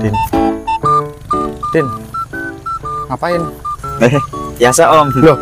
Din. Din. Ngapain? Eh, biasa om. Loh,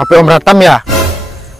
HP Om Ratam ya?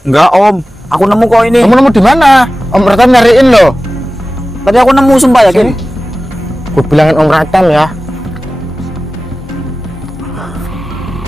Enggak om, aku nemu kok ini. Kamu nemu di mana? Om Ratam nyariin loh. Tadi aku nemu sumpah yakin. Gue bilangin Om Ratam ya.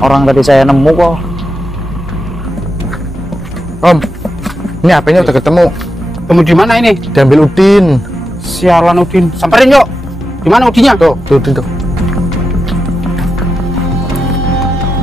Orang tadi saya nemu kok. Om, ini HP-nya udah ketemu. Temu di mana ini? Diambil Udin. Sialan Udin. Samperin yuk. Di mana Udinnya? Tuh, tuh, tuh. tuh.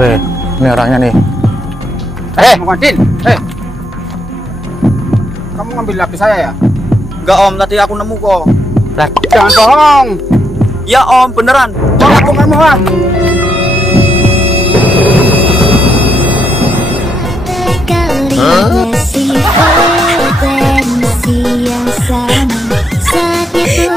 Eh, ini orangnya nih. Eh, Udin. Eh. Kamu ngambil HP saya ya? Enggak om, tadi aku nemu kok. Lah, Jangan bohong. Ya om, beneran. Jangan aku nggak mau.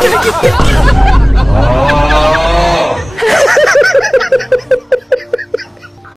这是有